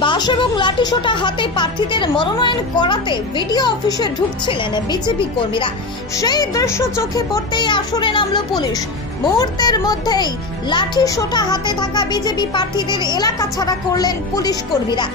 বাস এবং লাঠিসোঁটা হাতে প্রার্থীদের মনোনয়ন করাতে ভিডিও অফিসে ঢুকছিলেন বিজেপি কর্মীরা। সেই দৃশ্য চোখে পড়তেই আসরে নামলো পুলিশ। মুহূর্তের মধ্যেই লাঠি সোটা হাতে থাকা বিজেপি প্রার্থীদের এলাকা ছাড়া করলেন পুলিশ কর্মীরা।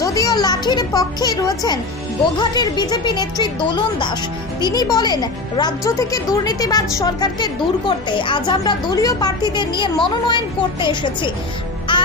যদিও লাঠির পক্ষে রয়েছেন গোঘাটের বিজেপি নেত্রী দোলন দাস। তিনি বলেন, রাজ্য থেকে দুর্নীতিবাদ সরকারকে দূর করতে আজ আমরা দলীয় প্রার্থীদের নিয়ে মনোনয়ন করতে এসেছি।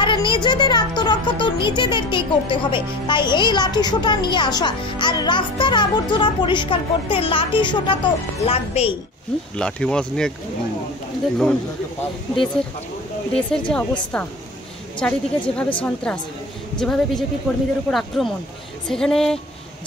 আর নিজেদের আত্মরক্ষা তো নিজেদেরকেই করতে হবে। তাই এই লাঠি সোটা নিয়ে আসা আর রাস্তার আবর্জনা পরিষ্কার করতে লাঠি সোটা তো লাগবেই। লাঠি মাছ নিয়ে দেখুন দেশের দেশের যে অবস্থা চারিদিকে যেভাবে সন্ত্রাস যেভাবে বিজেপি কর্মীদের উপর আক্রমণ সেখানে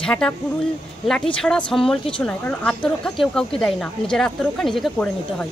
ঝাঁটা কুড়ুল লাঠি ছাড়া সম্বল কিছু নয় কারণ আত্মরক্ষা কেউ কাউকে দেয় না। নিজের আত্মরক্ষা নিজেকে করে নিতে হয়।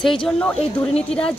সেই জন্য এই দুর্নীতিরাজ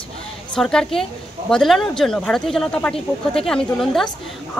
সরকারকে বদলানোর জন্য ভারতীয় জনতা পার্টির পক্ষ থেকে আমি দোলন দাস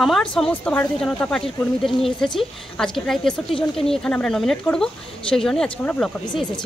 আমার সমস্ত ভারতীয় জনতা পার্টির কর্মীদের নিয়ে এসেছি। আজকে প্রায় তেষট্টি জনকে নিয়ে এখানে আমরা নমিনেট করব। সেই জন্যই আজকে আমরা ব্লক অফিসে এসেছি।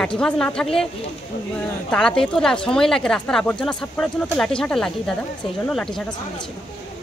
লাঠি মাছ না থাকলে উম, তাড়াতে তো সময় লাগে রাস্তার আবর্জনা সাফ করার জন্য তো লাঠি ঝাঁটা লাগেই দাদা সেই জন্য লাঠি ঝাঁটা সঙ্গে ছিল।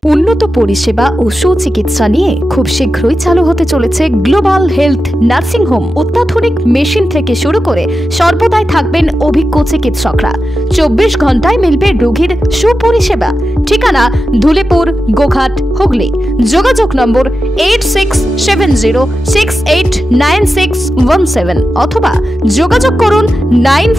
উন্নত পরিষেবা ও সুচিকিৎসা নিয়ে খুব শীঘ্রই চালু হতে চলেছে গ্লোবাল হেলথ নার্সিং হোম। অত্যাধুনিক মেশিন থেকে শুরু করে সর্বদাই থাকবেন অভিজ্ঞ চিকিৎসকরা। চব্বিশ ঘন্টায় মিলবে রোগীর সুপরিষেবা। ঠিকানা ধুলেপুর, গোঘাট, হুগলি। যোগাযোগ number eight six seven zero six eight nine six one seven অথবা যোগাযোগ করুন nine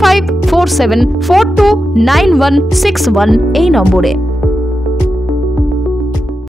five four seven four two nine one six one এই নম্বরে।